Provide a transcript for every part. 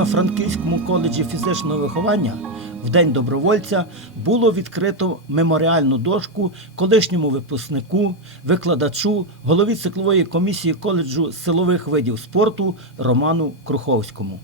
Івано-Франківському коледжі фізичного виховання в День добровольця було відкрито меморіальну дошку колишньому випускнику, викладачу, голові циклової комісії коледжу силових видів спорту Роману Круховському.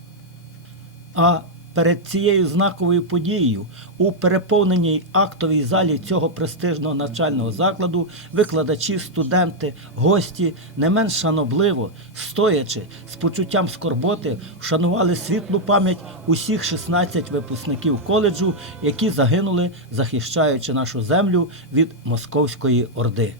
А перед цією знаковою подією у переповненій актовій залі цього престижного навчального закладу викладачі, студенти, гості не менш шанобливо, стоячи з почуттям скорботи, вшанували світлу пам'ять усіх 16 випускників коледжу, які загинули, захищаючи нашу землю від московської орди.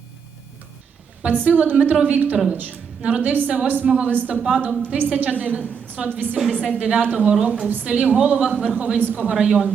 Пацило Дмитро Вікторович народився 8 листопада 1989 року в селі Головах Верховинського району.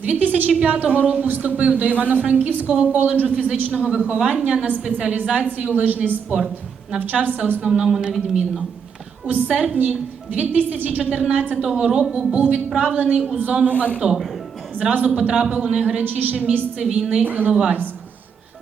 2005 року вступив до Івано-Франківського коледжу фізичного виховання на спеціалізацію лижний спорт. Навчався основному на відмінно. У серпні 2014 року був відправлений у зону АТО. Зразу потрапив у найгарячіше місце війни Іловайськ.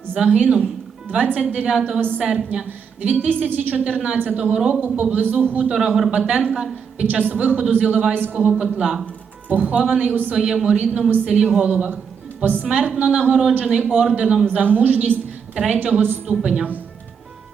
Загинув 29 серпня 2014 року поблизу хутора Горбатенка під час виходу з Іловайського котла, похований у своєму рідному селі Головах, посмертно нагороджений орденом за мужність третього ступеня.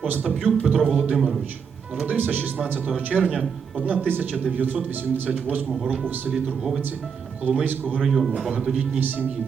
Остап'юк Петро Володимирович народився 16 червня 1988 року в селі Турговиці Коломийського району в багатодітній сім'ї.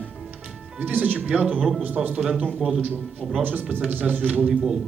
2005 року став студентом коледжу, обравши спеціалізацію волейболу.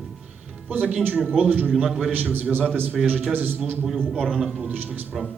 По закінченню коледжу юнак вирішив зв'язати своє життя зі службою в органах внутрішніх справ.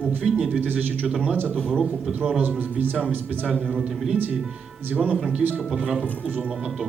У квітні 2014 року Петро разом з бійцями спеціальної роти міліції з Івано-Франківська потрапив у зону АТО.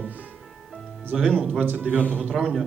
Загинув 29 травня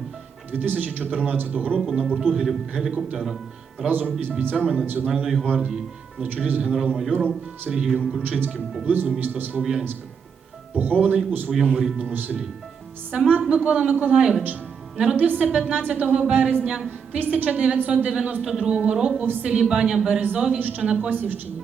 2014 року на борту гелі- гелікоптера разом із бійцями Національної гвардії на чолі з генерал-майором Сергієм Кульчицьким поблизу міста Слов'янська, похований у своєму рідному селі. Самат Микола Миколайович народився 15 березня 1992 року в селі Баня Березові, що на Косівщині.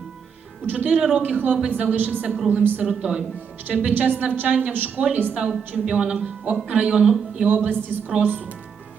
У чотири роки хлопець залишився круглим сиротою. Ще під час навчання в школі став чемпіоном району і області з кросу.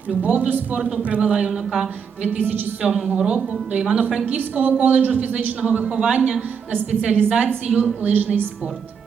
Любов до спорту привела юнака 2007 року до Івано-Франківського коледжу фізичного виховання на спеціалізацію лижний спорт.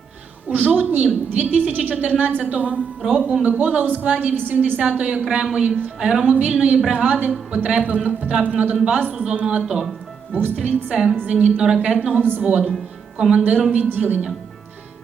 У жовтні 2014 року Микола у складі 80-ї окремої аеромобільної бригади потрапив на, потрапив на Донбас у зону АТО. Був стрільцем зенітно-ракетного взводу, командиром відділення.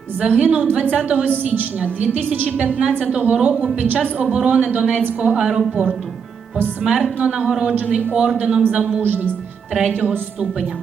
Загинув 20 січня 2015 року під час оборони Донецького аеропорту, посмертно нагороджений орденом за мужність третього ступеня.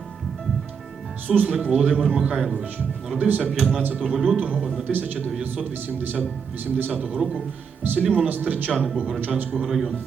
Суслик Володимир Михайлович народився 15 лютого 1980 року в селі Монастирчани Богородчанського району.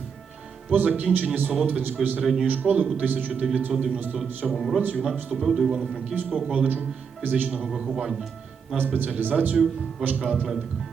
По закінченні Солотвинської середньої школи у 1997 році юнак вступив до Івано-Франківського коледжу фізичного виховання на спеціалізацію важка атлетика.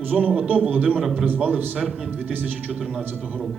У зону АТО Володимира призвали в серпні 2014 року.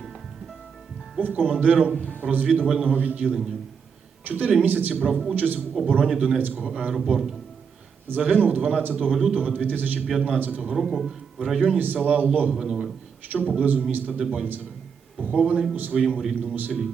Був командиром розвідувального відділення. Чотири місяці брав участь в обороні Донецького аеропорту. Загинув 12 лютого 2015 року в районі села Логвинове, що поблизу міста Дебальцеве, похований у своєму рідному селі.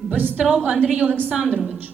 Бистров Андрій Олександрович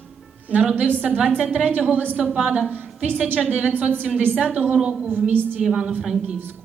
народився 23 листопада 1970 року в місті Івано-Франківську.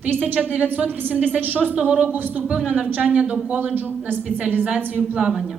1986 року вступив на навчання до коледжу на спеціалізацію плавання.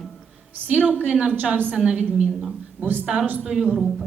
Всі роки навчався на відмінно, був старостою групи.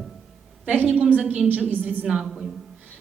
Технікум закінчив із відзнакою.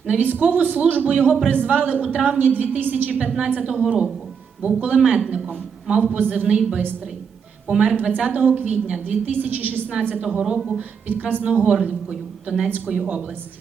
На військову службу його призвали у травні 2015 року. Був кулеметником, мав позивний Бистрий. Помер 20 квітня 2016 року під Красногорлівкою Донецької області.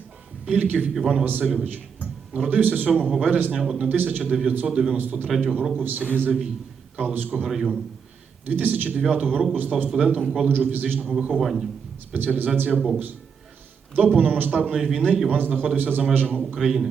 Ільків Іван Васильович народився 7 вересня 1993 року в селі Завій Калузького району. 2009 року став студентом коледжу фізичного виховання, спеціалізація бокс. До повномасштабної війни Іван знаходився за межами України.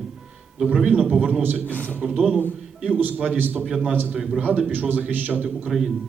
Добровільно повернувся із-за кордону і у складі 115-ї бригади пішов захищати Україну.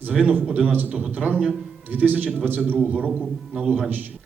Загинув 11 травня 2022 року на Луганщині.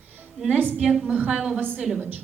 Несп'як Михайло Васильович.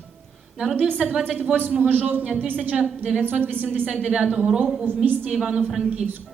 Народився 28 жовтня 1989 року в місті Івано-Франківську.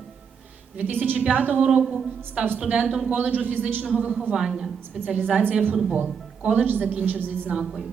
2005 року став студентом коледжу фізичного виховання, спеціалізація футбол. Коледж закінчив з відзнакою.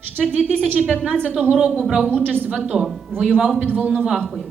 Ще 2015 року брав участь в АТО, воював під Волновахою.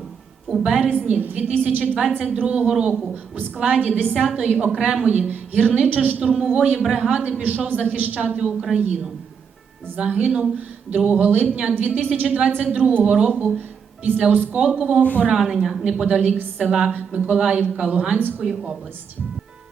У березні 2022 року у складі 10-ї окремої гірничо-штурмової бригади пішов захищати Україну. Загинув 2 липня 2022 року після осколкового поранення неподалік села Миколаївка Луганської області.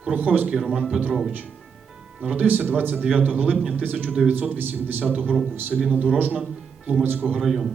Круховський Роман Петрович. Народився 29 липня 1980 року в селі Надорожна Тлумацького району.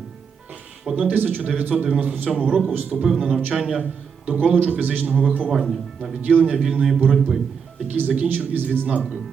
1997 року вступив на навчання до коледжу фізичного виховання на відділення вільної боротьби, який закінчив із відзнакою.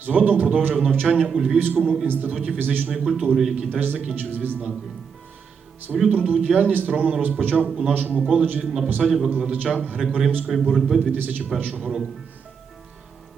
Згодом продовжив навчання у Львівському інституті фізичної культури, який теж закінчив з відзнакою. Свою трудову діяльність Роман розпочав у нашому коледжі на посаді викладача греко-римської боротьби 2001 року.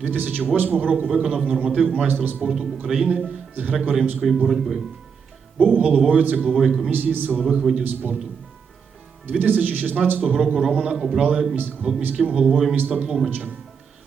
2008 року виконав норматив майстра спорту України з греко-римської боротьби. Був головою циклової комісії силових видів спорту. 2016 року Романа обрали міським головою міста Тлумача,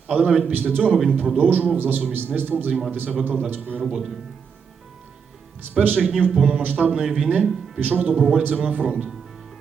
але навіть після цього він продовжував за сумісництвом займатися викладацькою роботою. З перших днів повномасштабної війни пішов добровольцем на фронт.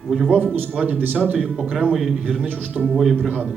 Воював у складі 10-ї окремої гірничо-штурмової бригади.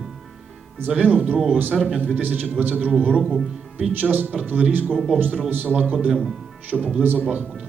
Загинув 2 серпня 2022 року під час артилерійського обстрілу села Кодема, що поблизу Бахмута.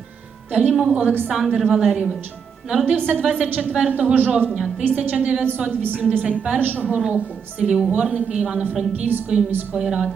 Талімов Олександр Валерійович народився 24 жовтня 1981 року в селі Угорники Івано-Франківської міської ради.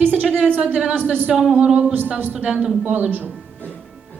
1997 року став студентом коледжу,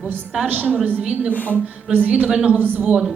був старшим розвідником розвідувального взводу.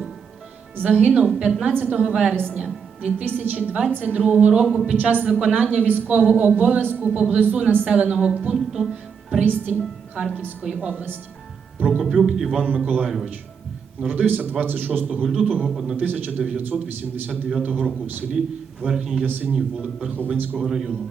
Загинув 15 вересня 2022 року під час виконання військового обов'язку поблизу населеного пункту Пристінь Харківської області. Прокопюк Іван Миколайович народився 26 лютого 1989 року в селі Верхній Ясенів Вол- Верховинського району.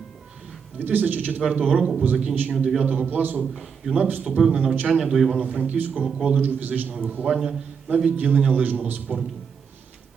2004 року, по закінченню 9 класу, юнак вступив на навчання до Івано-Франківського коледжу фізичного виховання на відділення лижного спорту.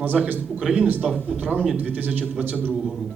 На захист України став у травні 2022 року.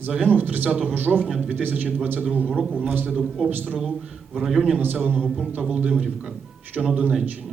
Загинув 30 жовтня 2022 року внаслідок обстрілу в районі населеного пункту Володимирівка, що на Донеччині.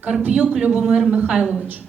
Карп'юк Любомир Михайлович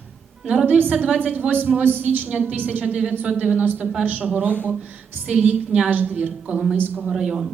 народився 28 січня 1991 року в селі Княждвір Коломийського району.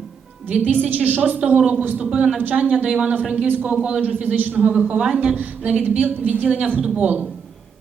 2006 року вступив на навчання до Івано-Франківського коледжу фізичного виховання на відділення футболу.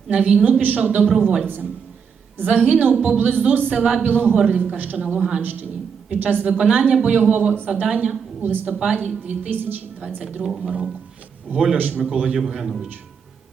На війну пішов добровольцем. Загинув поблизу села Білогорлівка, що на Луганщині, під час виконання бойового завдання у листопаді 2022 року. Голяш Микола Євгенович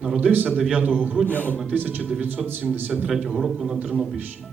народився 9 грудня 1973 року на Тернопільщині.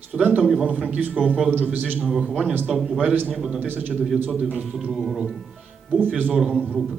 Студентом Івано-Франківського коледжу фізичного виховання став у вересні 1992 року. Був фізоргом групи.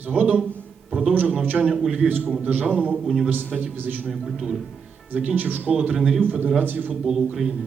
Згодом продовжив навчання у Львівському державному університеті фізичної культури. Закінчив школу тренерів Федерації футболу України.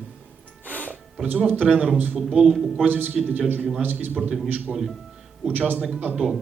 Працював тренером з футболу у Козівській дитячо-юнацькій спортивній школі. Учасник АТО.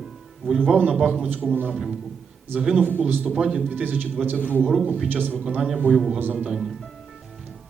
Воював на Бахмутському напрямку. Загинув у листопаді 2022 року під час виконання бойового завдання.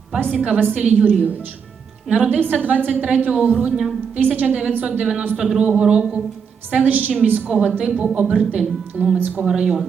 Пасіка Василь Юрійович народився 23 грудня 1992 року в селищі міського типу Обертин Лумецького району.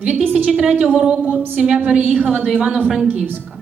2003 року сім'я переїхала до Івано-Франківська.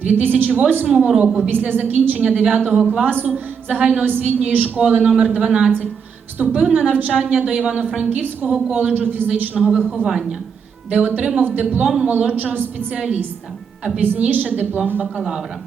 2008 року, після закінчення 9 класу загальноосвітньої школи номер 12 вступив на навчання до Івано-Франківського коледжу фізичного виховання, де отримав диплом молодшого спеціаліста, а пізніше диплом бакалавра.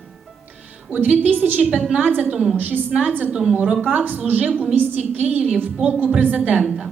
У 2015-16 роках служив у місті Києві в полку президента.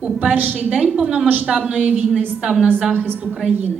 У перший день повномасштабної війни став на захист України.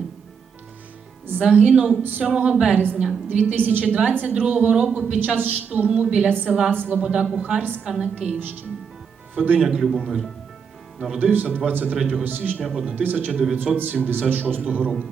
Загинув 7 березня 2022 року під час штурму біля села Слобода Кухарська на Київщині. Фединяк Любомир народився 23 січня 1976 року.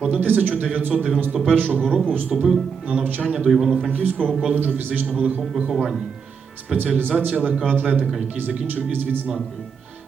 1991 року вступив на навчання до Івано-Франківського коледжу фізичного виховання, спеціалізація легка атлетика, який закінчив із відзнакою.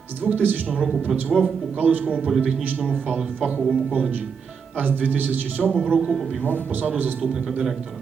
З 2000 року працював у Калузькому політехнічному фаховому коледжі, а з 2007 року обіймав посаду заступника директора.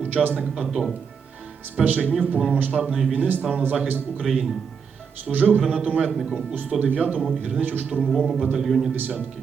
Учасник АТО. З перших днів повномасштабної війни став на захист України. Служив гранатометником у 109-му гірничо-штурмовому батальйоні десятки.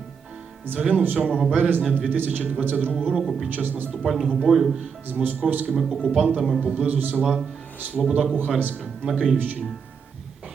Загинув 7 березня 2022 року під час наступального бою з московськими окупантами поблизу села Слобода Кухарська на Київщині.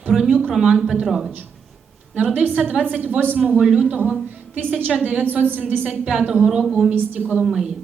Пронюк Роман Петрович. Народився 28 лютого 1975 року у місті Коломиї.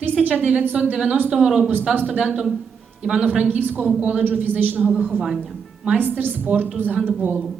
1990 року став студентом Івано-Франківського коледжу фізичного виховання, майстер спорту з гандболу.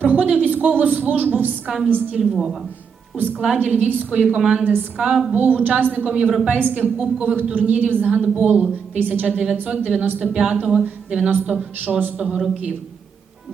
Проходив військову службу в СКА місті Львова. У складі львівської команди СКА був учасником європейських кубкових турнірів з гандболу 1995-96 років.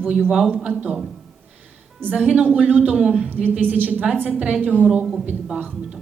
Воював в АТО. Загинув у лютому 2023 року під Бахмутом.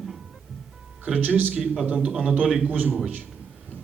Кричильський Атанто- Анатолій Кузьмович.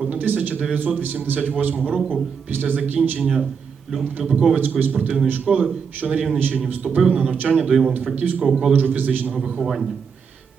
1988 року, після закінчення Любиковицької спортивної школи, що на Рівненщині, вступив на навчання до Івано-Франківського коледжу фізичного виховання.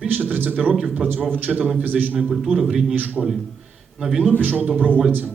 Більше 30 років працював вчителем фізичної культури в рідній школі. На війну пішов добровольцем.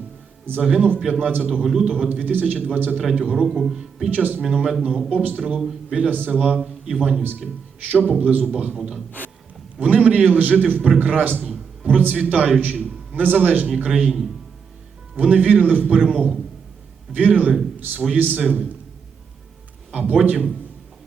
Загинув 15 лютого 2023 року під час мінометного обстрілу біля села Іванівське, що поблизу Бахмута. Вони мріяли жити в прекрасній, процвітаючій, незалежній країні. Вони вірили в перемогу, вірили в свої сили. А потім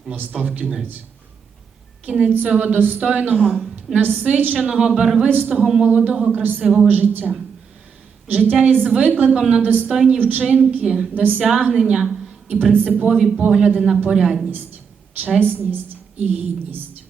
настав кінець. Кінець цього достойного, насиченого, барвистого, молодого, красивого життя. Життя із викликом на достойні вчинки, досягнення і принципові погляди на порядність, чесність і гідність.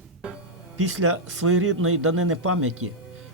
Після своєрідної данини пам'яті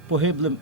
погиблим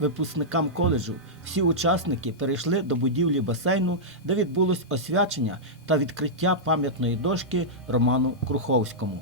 випускникам коледжу всі учасники перейшли до будівлі басейну, де відбулось освячення та відкриття пам'ятної дошки Роману Круховському.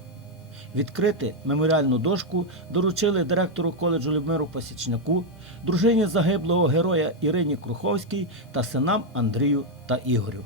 Відкрити меморіальну дошку доручили директору коледжу Любмиру Пасічняку, дружині загиблого героя Ірині Круховській та синам Андрію та Ігорю.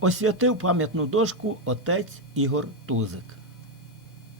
Освятив пам'ятну дошку отець Ігор Тузик.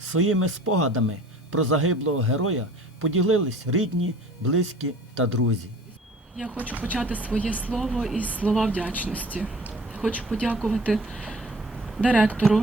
Своїми спогадами про загиблого героя поділились рідні, близькі та друзі. Я хочу почати своє слово із слова вдячності. Хочу подякувати директору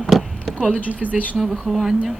коледжу фізичного виховання,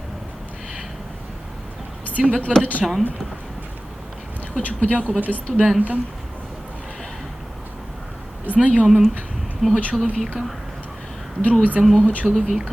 всім викладачам. Хочу подякувати студентам, знайомим мого чоловіка, друзям мого чоловіка,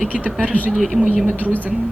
які тепер вже і моїми друзями.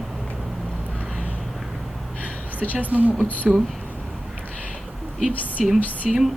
Всечесному отцю і всім, всім,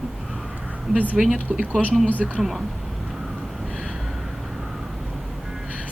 без винятку і кожному зокрема.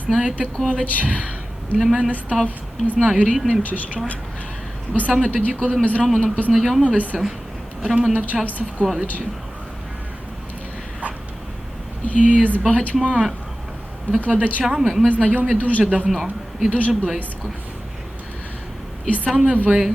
Знаєте, коледж для мене став, не знаю, рідним чи що. Бо саме тоді, коли ми з Романом познайомилися, Роман навчався в коледжі. І з багатьма викладачами ми знайомі дуже давно і дуже близько. І саме ви,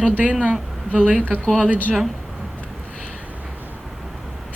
родина велика коледжа.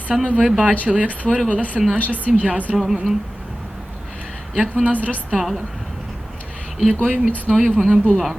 Саме ви бачили, як створювалася наша сім'я з Романом, як вона зростала і якою міцною вона була.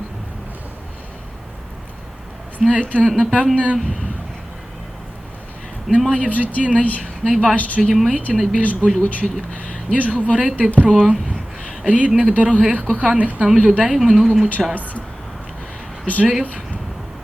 Знаєте, напевне, немає в житті най, найважчої миті, найбільш болючої, ніж говорити про рідних, дорогих, коханих нам людей в минулому часі. Жив,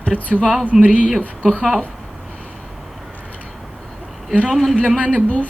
працював, мріяв, кохав. І Роман для мене був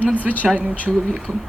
надзвичайним чоловіком.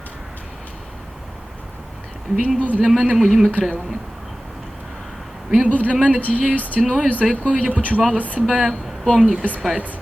Він був для мене моїми крилами. Він був для мене тією стіною, за якою я почувала себе в повній безпеці.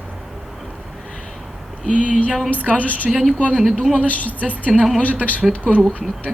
І я вам скажу, що я ніколи не думала, що ця стіна може так швидко рухнути.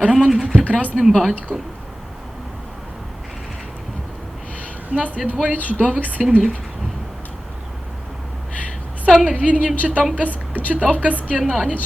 Роман був прекрасним батьком. У нас є двоє чудових синів. Саме він їм читав, каз... читав казки на ніч.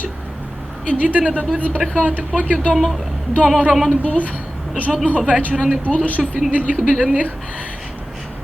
І діти не дадуть збрехати, поки вдома, вдома Роман був, жодного вечора не було, щоб він не ліг біля них.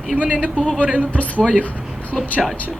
І вони не поговорили про своїх хлопчачих.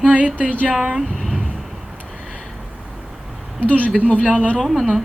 Знаєте, я дуже відмовляла Романа,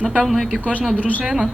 напевно, як і кожна дружина.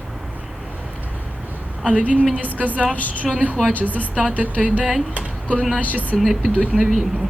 Але він мені сказав, що не хоче застати той день, коли наші сини підуть на війну.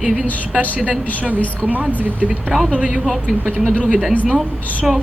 І він ж перший день пішов в військкомат, звідти відправили його, він потім на другий день знову пішов.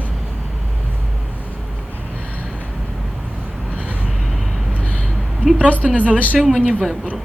Він просто не залишив мені вибору.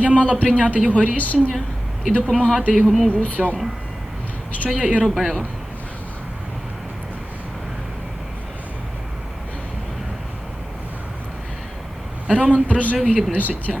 Я мала прийняти його рішення і допомагати йому в усьому, що я і робила. Роман прожив гідне життя.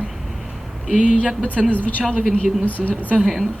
І як би це не звучало, він гідно загинув.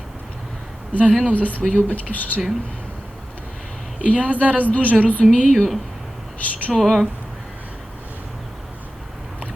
Загинув за свою батьківщину. І я зараз дуже розумію, що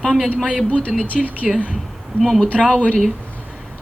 пам'ять має бути не тільки в моєму траурі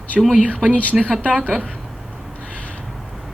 чи в моїх панічних атаках.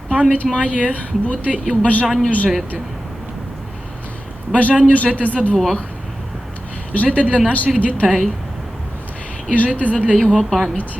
Пам'ять має бути і в бажанню жити. Бажанню жити за двох, жити для наших дітей і жити задля його пам'яті.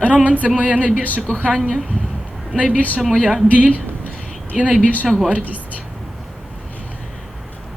Роман це моє найбільше кохання, найбільша моя біль і найбільша гордість.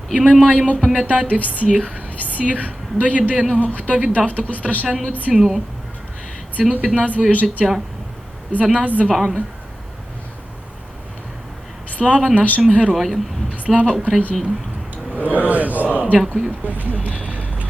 І ми маємо пам'ятати всіх, всіх до єдиного, хто віддав таку страшенну ціну, ціну під назвою життя за нас з вами. Слава нашим героям! Слава Україні! Дякую.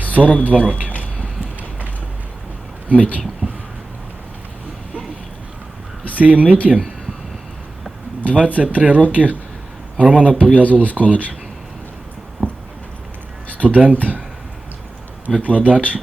42 роки. Миті. З цієї миті 23 роки Романа пов'язувало з коледжем. Студент, викладач,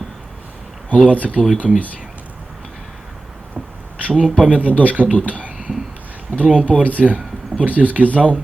голова циклової комісії. Чому пам'ятна дошка тут? На другому поверсі борцівський зал,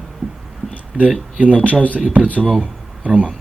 де і навчався, і працював Роман.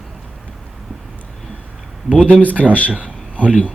Був одним із кращих голів.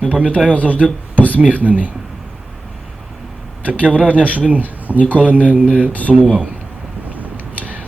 Ми пам'ятаємо завжди посміхнений. Таке враження, що він ніколи не, не сумував.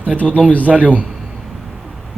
Знаєте, в одному із залів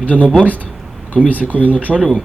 єдиноборств, комісії, яку він очолював,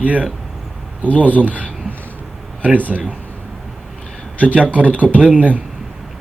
є лозунг рицарів. Життя короткоплинне,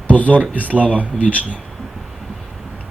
позор і слава вічні.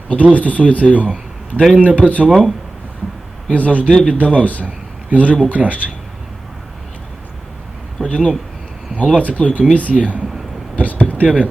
По-друге, стосується його. Де він не працював, він завжди віддавався. Він завжди був кращий. Ну, голова циклової комісії, перспективи,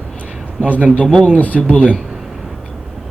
у нас з ним домовленості були.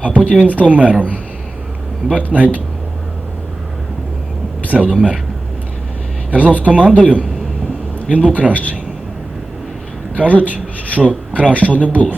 А потім він став мером. Бачите, навіть псевдомер. І разом з командою він був кращий. Кажуть, що кращого не було.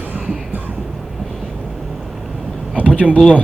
А потім було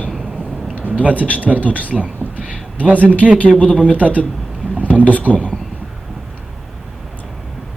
24 числа. Два дзвінки, які я буду пам'ятати там, досконало.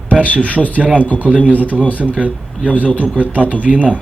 Перший в 6 ранку, коли мені зателефонував синка, я взяв трубку тато, війна.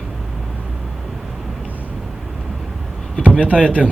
І пам'ятаєте,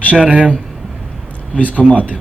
черги, військомати.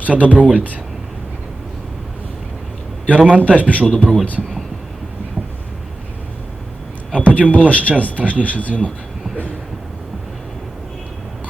Все добровольці. І Роман теж пішов добровольцем. А потім було ще страшніший дзвінок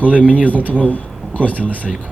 коли мені зателефонував Костя Лисейко.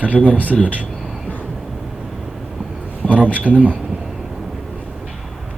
Каже, Мир Васильович, Ромчика нема.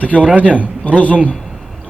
Таке враження, розум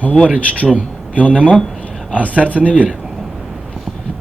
говорить, що його нема, а серце не вірить.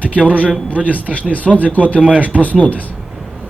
Таке вроді, вроді страшний сон, з якого ти маєш проснутися.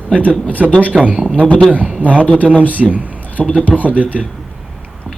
Знаєте, ця дошка вона буде нагадувати нам всім, хто буде проходити.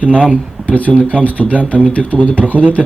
І нам, працівникам, студентам, і тим, хто буде проходити,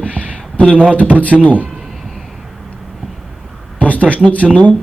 буде нагадувати про ціну про страшну ціну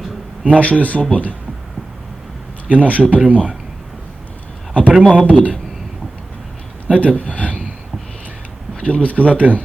нашої свободи і нашої перемоги. А перемога буде. Знаєте, хотів би сказати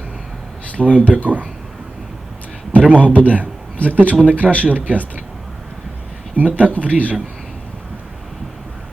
словами Бекова. Перемога буде. Закличемо найкращий оркестр. І ми так вріжемо.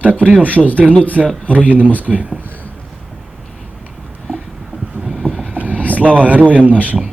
Так вріжемо, що здригнуться руїни Москви. Слава героям нашим!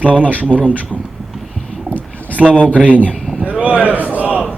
Слава нашому Ромчику! Слава Україні! Героям слава!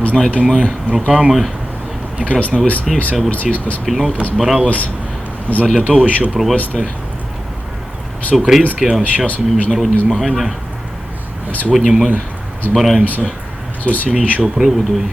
Ви знаєте, ми роками, якраз навесні, вся борцівська спільнота збиралась для того, щоб провести всеукраїнські, а з часом і міжнародні змагання сьогодні ми збираємося зовсім іншого приводу і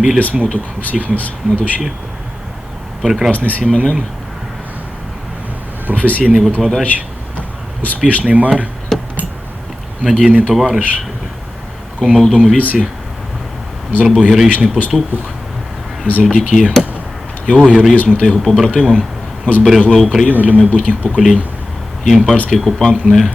білі смуток у всіх нас на душі. Прекрасний сім'янин, професійний викладач, успішний мер, надійний товариш, в такому молодому віці зробив героїчний поступок. І завдяки його героїзму та його побратимам ми зберегли Україну для майбутніх поколінь. І імперський окупант не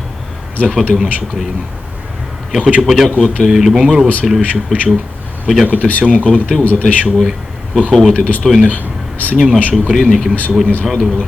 захватив нашу країну. Я хочу подякувати Любомиру Васильовичу, хочу подякувати всьому колективу за те, що ви виховуєте достойних синів нашої України, які ми сьогодні згадували.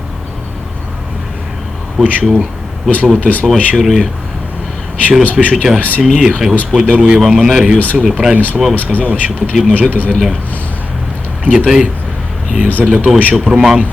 Хочу висловити слова щирої, щире співчуття сім'ї. Хай Господь дарує вам енергію, сили. Правильні слова ви сказали, що потрібно жити для дітей і для того, щоб Роман,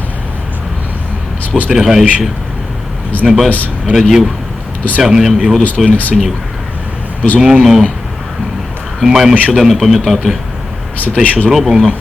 спостерігаючи з небес, радів досягненням його достойних синів. Безумовно, ми маємо щоденно пам'ятати все те, що зроблено.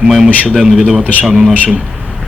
Ми маємо щоденно віддавати шану нашим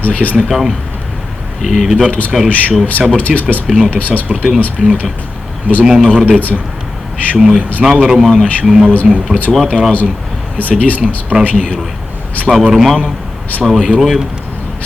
захисникам. І відверто скажу, що вся борцівська спільнота, вся спортивна спільнота безумовно гордиться, що ми знали Романа, що ми мали змогу працювати разом. І це дійсно справжній герой. Слава Роману, слава героям,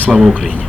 слава Україні!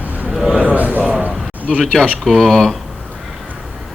Дуже тяжко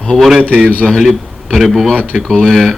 говорити і взагалі перебувати, коли е,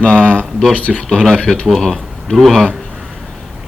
на дошці фотографія твого друга,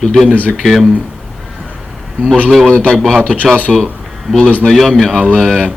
людини, з яким, можливо, не так багато часу були знайомі, але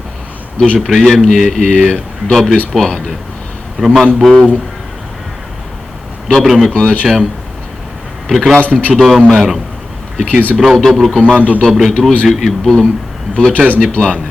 дуже приємні і добрі спогади. Роман був добрим викладачем, прекрасним чудовим мером, який зібрав добру команду добрих друзів і були величезні плани.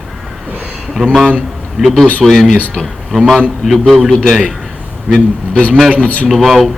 Роман любив своє місто, Роман любив людей. Він безмежно цінував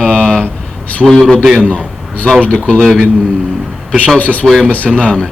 е, свою родину завжди, коли він пишався своїми синами.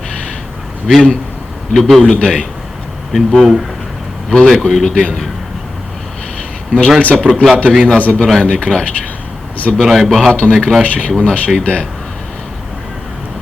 Він любив людей. Він був великою людиною. На жаль, ця проклята війна забирає найкращих. Забирає багато найкращих і вона ще йде.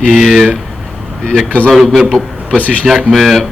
І як казав Людмир Пасічняк, ми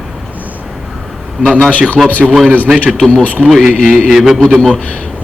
на, наші хлопці воїни знищать ту Москву і, і, і ми будемо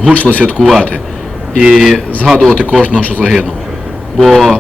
гучно святкувати і згадувати кожного, що загинув. Бо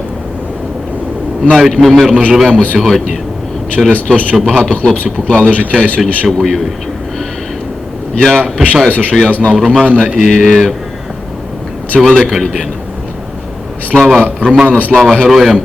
навіть ми мирно живемо сьогодні через те, що багато хлопців поклали життя і сьогодні ще воюють. Я пишаюся, що я знав Романа і це велика людина. Слава Роману, слава героям!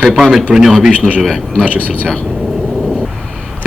Хай пам'ять про нього вічно живе в наших серцях.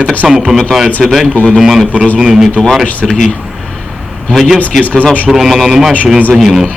Я так само пам'ятаю цей день, коли до мене перезвонив мій товариш Сергій Гаєвський і сказав, що Романа немає, що він загинув.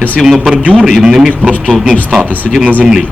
Я сів на бордюр і не міг просто ну, встати, сидів на землі.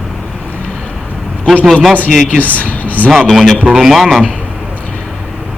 В кожного з нас є якісь згадування про Романа,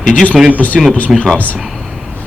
і дійсно він постійно посміхався.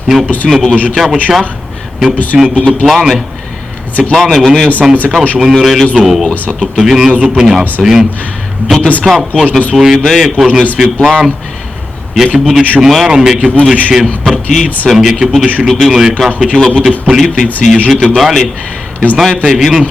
У нього постійно було життя в очах, у нього постійно були плани. І ці плани, вони саме цікаво, що вони реалізовувалися. Тобто він не зупинявся. Він дотискав кожну свою ідею, кожен свій план, як і будучи мером, як і будучи партійцем, як і будучи людиною, яка хотіла бути в політиці і жити далі. І знаєте, він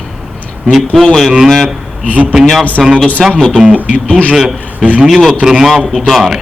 ніколи не зупинявся на досягнутому і дуже вміло тримав удари.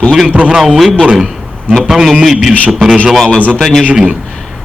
Коли він програв вибори, напевно, ми більше переживали за те, ніж він.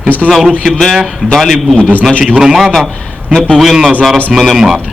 Він сказав, рух іде, далі буде. Значить, громада не повинна зараз мене мати.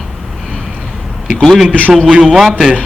І коли він пішов воювати,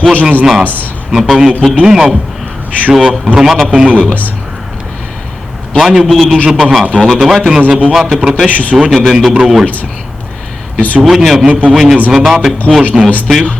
кожен з нас, напевно, подумав, що громада помилилася. Планів було дуже багато, але давайте не забувати про те, що сьогодні День добровольця. І сьогодні ми повинні згадати кожного з тих,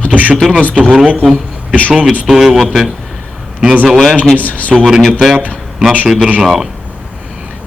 хто з 2014 року пішов відстоювати незалежність, суверенітет нашої держави.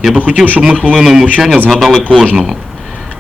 Я би хотів, щоб ми хвилиною мовчання згадали кожного,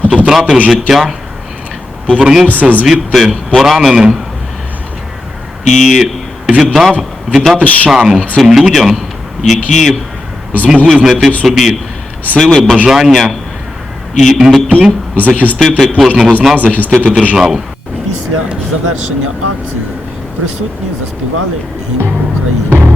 хто втратив життя, повернувся звідти пораненим і віддав, віддати шану цим людям, які змогли знайти в собі сили, бажання і мету захистити кожного з нас, захистити державу. Після завершення акції присутні заспівали гімн України.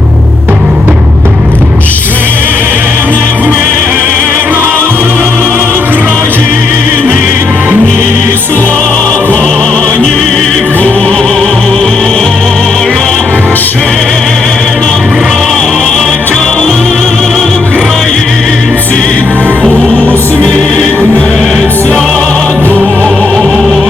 Ще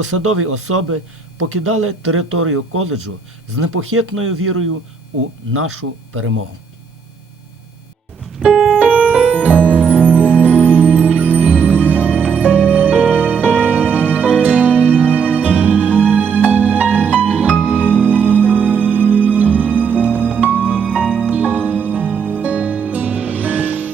посадові особи покидали територію коледжу з непохитною вірою у нашу перемогу.